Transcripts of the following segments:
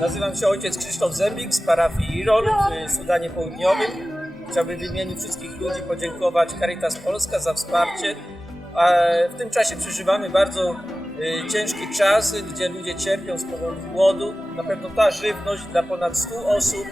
Nazywam się ojciec Krzysztof Zębik z parafii Irol w Sudanie Południowym. Chciałbym w imieniu wszystkich ludzi podziękować Caritas Polska za wsparcie. W tym czasie przeżywamy bardzo y, ciężkie czasy, gdzie ludzie cierpią z powodu głodu. Na pewno ta żywność dla ponad 100 osób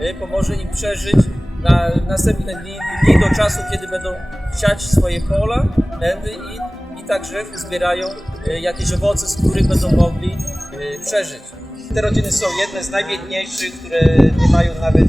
y, pomoże im przeżyć na następne dni, dni do czasu, kiedy będą siać swoje pola będy i, i także zbierają y, jakieś owoce, z których będą mogli przeżyć. Te rodziny są jedne z najbiedniejszych, które nie mają nawet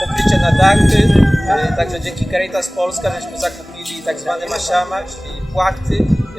pokrycia na dachy. Y, Także dzięki Caritas Polska myśmy zakupili tak zwane masiama, czyli płachty,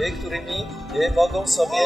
y, którymi y, mogą sobie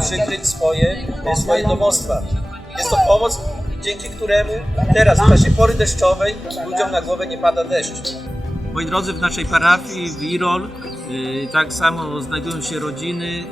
przykryć swoje, swoje domostwa. Jest to pomoc, dzięki któremu teraz w czasie pory deszczowej ludziom na głowę nie pada deszcz. Moi drodzy, w naszej parafii w Irol tak samo znajdują się rodziny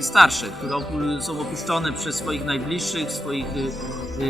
starsze, które są opuszczone przez swoich najbliższych, swoich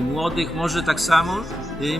młodych, może tak samo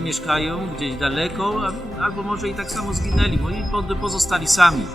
mieszkają gdzieś daleko, albo może i tak samo zginęli, bo i po- pozostali sami.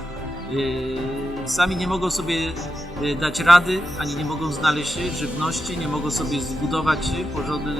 Y, Sami nie mogą sobie y, dać rady, ani nie mogą znaleźć żywności, nie mogą sobie zbudować,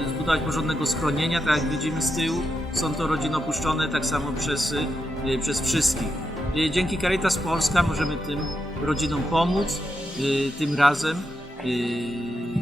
zbudować porządnego schronienia, tak jak widzimy z tyłu. Są to rodziny opuszczone tak samo przez, y, przez wszystkich. Y, Dzięki Caritas Polska możemy tym rodzinom pomóc. Y, Tym razem y,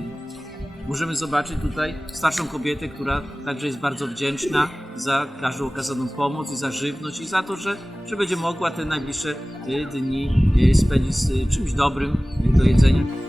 możemy zobaczyć tutaj starszą kobietę, która także jest bardzo wdzięczna za każdą okazaną pomoc i za żywność i za to, że, że będzie mogła te najbliższe y, dni y, spędzić z y, czymś dobrym do jedzenia.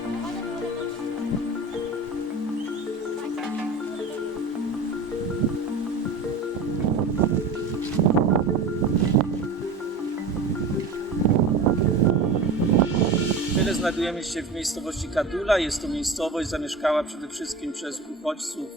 Tyle znajdujemy się w miejscowości Kadula. Jest to miejscowość zamieszkała przede wszystkim przez uchodźców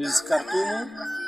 y, z Kartumu.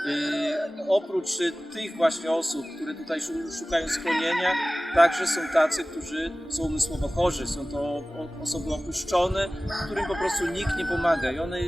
Y, Oprócz tych właśnie osób, które tutaj szu- szukają schronienia, także są tacy, którzy są umysłowo chorzy. Są to osoby opuszczone, którym po prostu nikt nie pomaga i one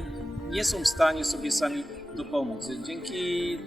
nie są w stanie sobie sami dopomóc. Dzięki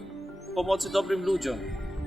pomocy dobrym ludziom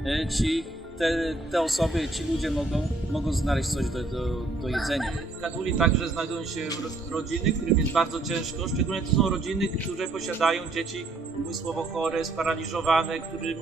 y, ci te, te osoby, ci ludzie mogą, mogą znaleźć coś do, do, do jedzenia. W Kaduli także znajdują się ro- rodziny, którym jest bardzo ciężko, szczególnie to są rodziny, które posiadają dzieci umysłowo chore, sparaliżowane, którym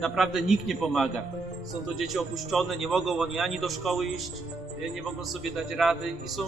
naprawdę nikt nie pomaga. Są to dzieci opuszczone, nie mogą oni ani do szkoły iść, nie- nie mogą sobie dać rady i są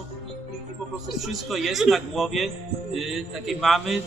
i, po prostu wszystko jest na głowie y, takiej mamy, y,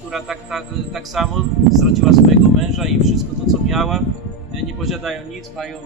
która tak, tak, tak samo straciła swojego męża i wszystko to, co miała nie posiadają nic, mają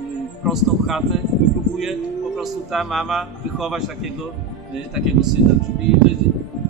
prostą chatę i próbuje po prostu ta mama wychować takiego, y, takiego syna. Czyli to jest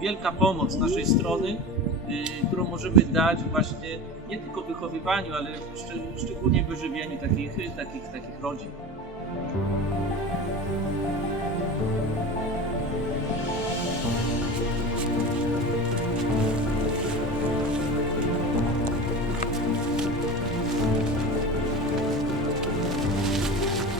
wielka pomoc z naszej strony, y, którą możemy dać właśnie nie tylko w wychowywaniu, ale szcz- szczególnie w wyżywieniu takich, takich, takich rodzin.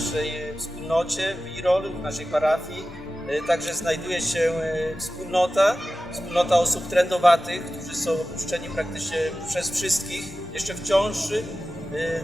Naszej e, wspólnocie w Irolu, w naszej parafii. e, Także znajduje się e, wspólnota, wspólnota osób trendowatych, którzy są opuszczeni praktycznie przez wszystkich. Jeszcze wciąż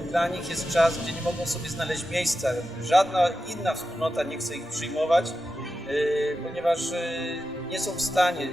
dla nich jest czas, gdzie nie mogą sobie znaleźć miejsca. Żadna inna wspólnota nie chce ich przyjmować, ponieważ nie są w stanie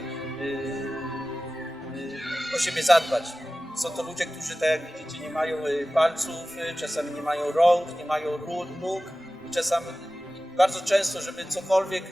o siebie zadbać. Są to ludzie, którzy, tak jak widzicie, nie mają y, palców, y, czasami nie mają rąk, nie mają nóg i czasami bardzo często, żeby cokolwiek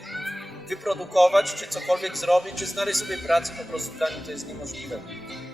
wyprodukować, czy cokolwiek zrobić, czy znaleźć sobie pracę, po prostu dla nich to jest niemożliwe.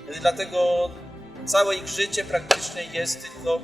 Y, Dlatego całe ich życie praktycznie jest tylko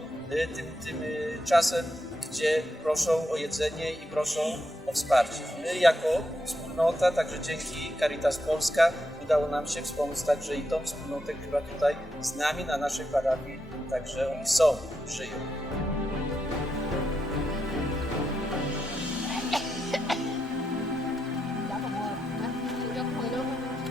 tym, tym czasem, gdzie proszą o jedzenie i proszą o wsparcie. My jako wspólnota, także dzięki Caritas Polska udało nam się wspomóc także i tą wspólnotę, która tutaj z nami na naszej parafii także oni są, żyją.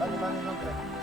Mat,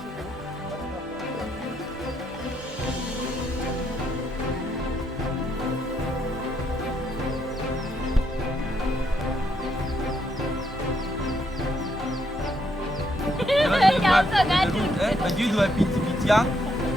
źródła picia,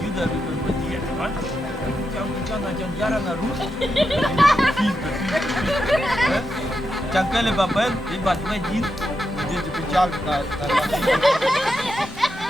źródła picia, tak? Chciał piciana ciągiara na róż. Ciankele babel, i batme dżin, gdzie ci picial na na na.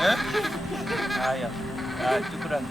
Eh? Ayah. Eh? Ah, ya. ah syukuran.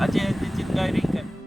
Aje di cintgai ringkan.